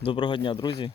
Доброго дня, друзі.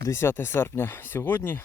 10 серпня сьогодні.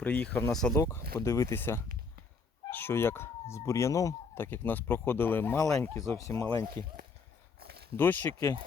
Приїхав на садок подивитися, що як з бур'яном, так як в нас проходили маленькі, зовсім маленькі дощики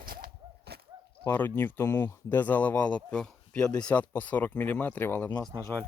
пару днів тому, де заливало по 50 по 40 мм, але в нас, на жаль,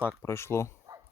так пройшло.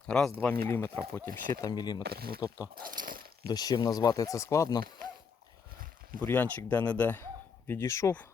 Раз, 2 мм, потім ще там міліметр. Ну тобто дощем назвати це складно. Бур'янчик де-не-де відійшов.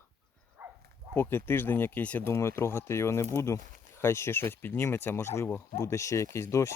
Поки тиждень якийсь, я думаю, трогати його не буду. Хай ще щось підніметься, можливо, буде ще якийсь дощ.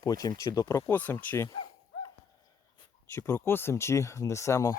Потім чи допрокосим, чи, чи прокосим, чи внесемо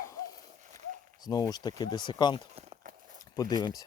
знову ж таки десикант. Подивимося.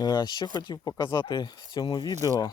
Е, Що хотів показати в цьому відео.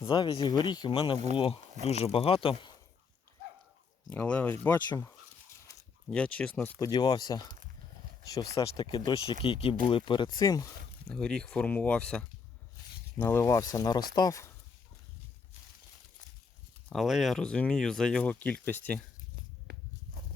Завязі горіхів в мене було дуже багато. Але ось бачимо, я чесно сподівався, що все ж таки дощики, які були перед цим, горіх формувався, наливався, наростав. Але я розумію, за його кількості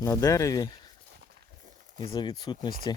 на дереві і за відсутності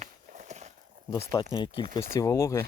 достатньої кількості вологи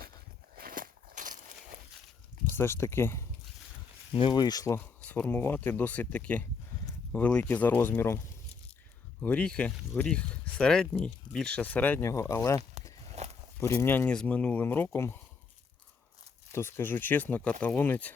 все ж таки не вийшло сформувати досить таки великі за розміром горіхи. Горіх середній, більше середнього, але в порівнянні з минулим роком, то скажу чесно, каталонець,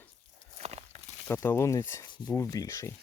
каталонець був більший.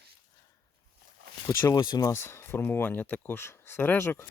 Почалось у нас формування також сережок.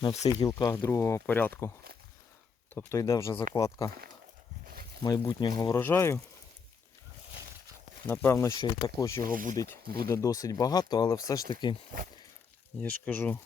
На всіх гілках другого порядку. Тобто йде вже закладка майбутнього врожаю. Напевно, що і також його буде, буде досить багато, але все ж таки, я ж кажу,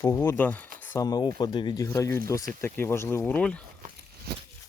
погода, саме опади відіграють досить таки важливу роль.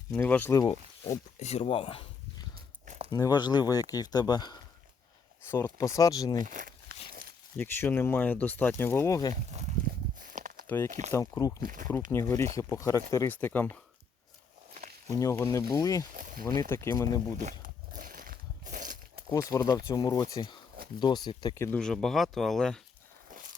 Неважливо, оп, зірвав. Неважливо, який в тебе сорт посаджений. Якщо немає достатньо вологи, то які б там крупні, крупні горіхи по характеристикам у нього не були, вони такими не будуть. Косворда в цьому році досить таки дуже багато, але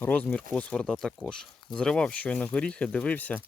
розмір косворда також. Зривав щойно горіхи, дивився,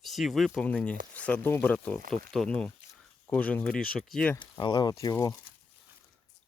всі виповнені, все добре, то, тобто ну, кожен горішок є, але от його,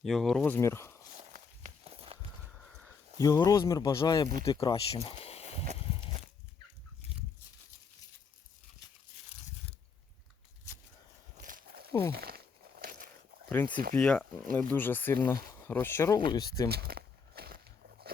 його розмір його розмір бажає бути кращим. В принципі, я не дуже сильно розчаровуюсь тим,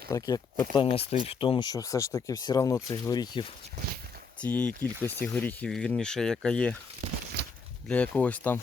так як питання стоїть в тому, що все ж таки все одно цих горіхів, цієї кількості горіхів, вірніше, яка є для якогось там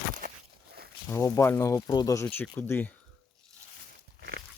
глобального продажу чи куди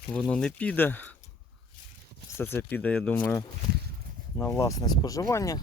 воно не піде. Все це піде, я думаю, на власне споживання.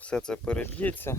Все це переб'ється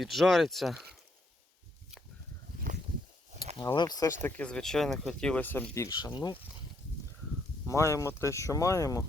піджариться. Але все ж таки, звичайно, хотілося б більше. Ну, маємо те, що маємо.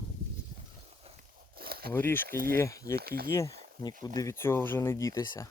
Горішки є, які є, нікуди від цього вже не дітися.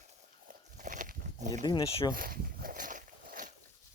Єдине, що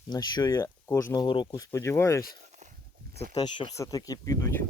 на що я кожного року сподіваюсь, це те, що все-таки підуть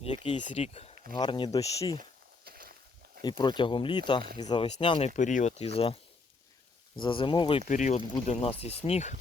в якийсь рік гарні дощі і протягом літа, і за весняний період, і за, за зимовий період буде в нас і сніг,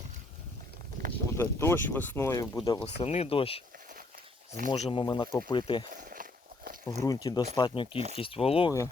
буде дощ весною, буде восени дощ. Зможемо ми накопити в ґрунті достатню кількість вологи.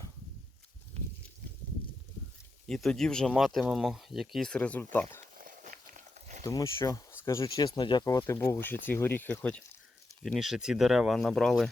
І тоді вже матимемо якийсь результат. Тому що, скажу чесно, дякувати Богу, що ці горіхи, хоч вірніше ці дерева набрали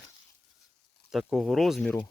такого розміру.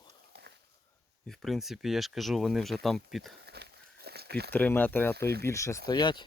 І в принципі, я ж кажу, вони вже там під, під 3 метри, а то й більше стоять.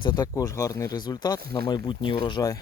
Це також гарний результат на майбутній урожай.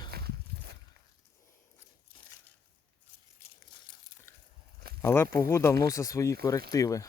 Але погода вносить свої корективи.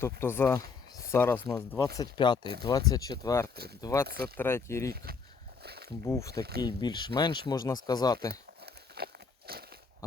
Тобто за зараз у нас 25, 24, 23 рік був такий більш-менш можна сказати.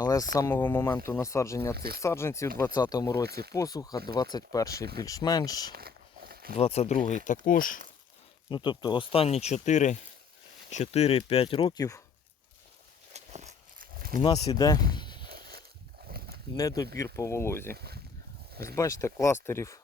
Але з самого моменту насадження цих саджанців у 2020 році посуха, 21 більш-менш, 22 також. Ну тобто останні 4 4-5 років у нас іде недобір по волозі. Ось бачите, кластерів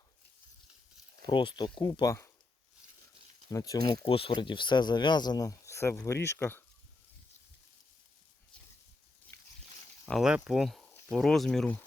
просто купа. На цьому косворді все зав'язано, все в горішках. Але по, по розміру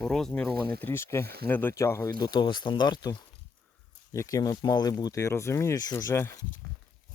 по розміру вони трішки не дотягують до того стандарту, якими б мали бути. І розумію, що вже,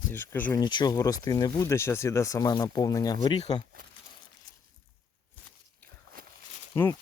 я ж кажу, нічого рости не буде. Зараз іде саме наповнення горіха. Ну,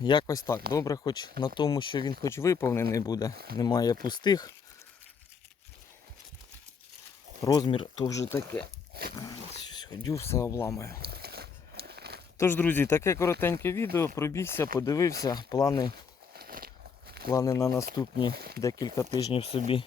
якось так. Добре, хоч на тому, що він хоч виповнений буде, немає пустих. Розмір то вже таке. Ходю, все обламаю. Тож, друзі, таке коротеньке відео, пробігся, подивився, плани, плани на наступні декілька тижнів собі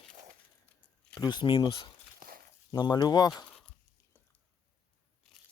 плюс-мінус намалював.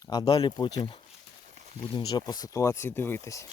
А далі потім будемо вже по ситуації дивитись,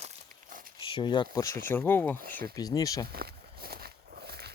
що як першочергово, що пізніше,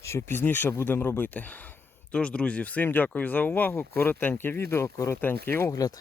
що пізніше будемо робити. Тож, друзі, всім дякую за увагу. Коротеньке відео, коротенький огляд.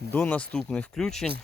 До наступних включень.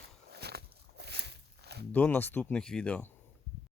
До наступних відео.